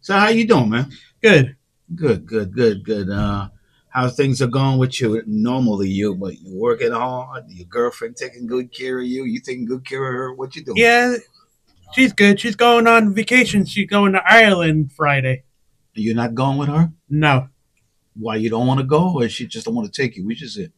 So how you doing, man? Good. Good, good, good, good. Uh, how things are going with you? Normally, you but you working hard. Your girlfriend taking good care of you. You taking good care of her. What you doing? Yeah, she's good. She's going on vacation. She's going to Ireland Friday. You're not going with her? No, Why you don't want to go, or she just don't want to take you? Which is it?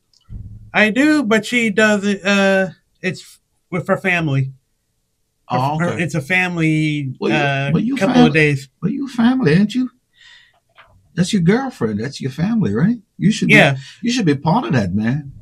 I do, but she does it. Uh, it's with her family. Oh, her- it's a family Well, you- uh, well, you couple family. of days. But you family, ain't you? That's your girlfriend. That's your family, right? You should. Be, Yeah, You should be part of that, man.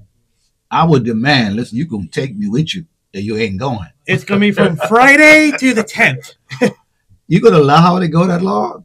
I would demand. Listen, you gonna take me with you, or you ain't going. it's gonna be from Friday to the tenth. You gonna allow her to go that long?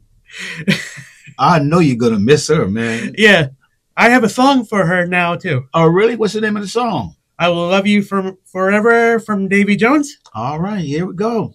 I know you're gonna miss her, man. Yeah, I have a song for her now too. Oh, really? What's the name of the song? I will love you from forever from Davy Jones. All right, here we go.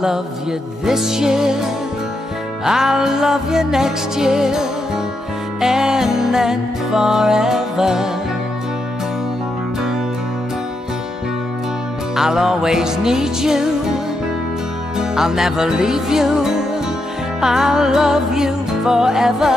Love you this year, I'll love you next year, and then forever. I'll always need you, I'll never leave you, I'll love you forever.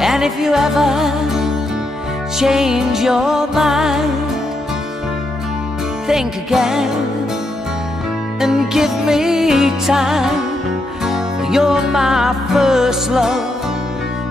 And if you ever change your mind, think again and give me time. You're my first love,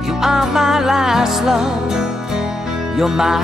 you are my last love, you're my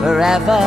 forever.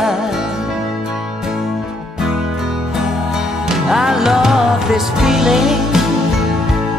I love this feeling,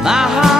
my heart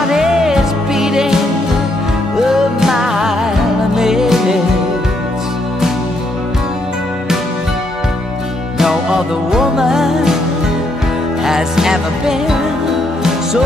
has ever been so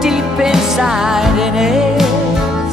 deep inside in it.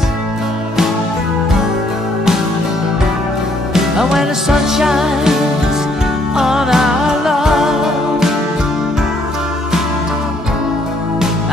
And when the sun shines on our love,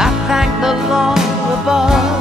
I thank the Lord above.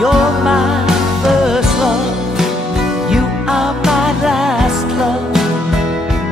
You're my first love, you are my last love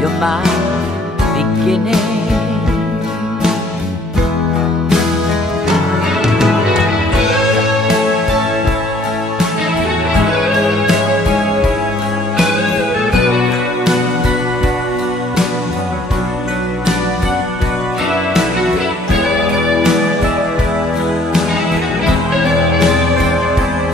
you're my beginning.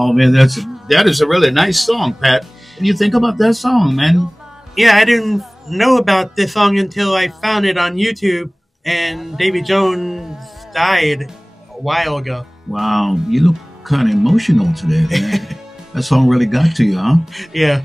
Oh man, that's that is a really nice song, Pat. What do you think about that song, man? Yeah, I didn't know about this song until I found it on YouTube, and Davy Jones died a while ago. Wow, you look kind of emotional today, man. that song really got to you, huh? Yeah.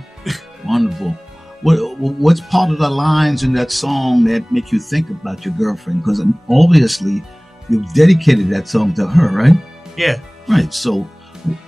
Wonderful. What what's part of the lines in that song that make you think about your girlfriend? Because obviously, you've dedicated that song to her, right? Yeah. Right. So,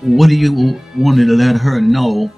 what do you want to let her know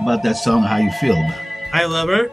about that song? How you feel about it? I love her.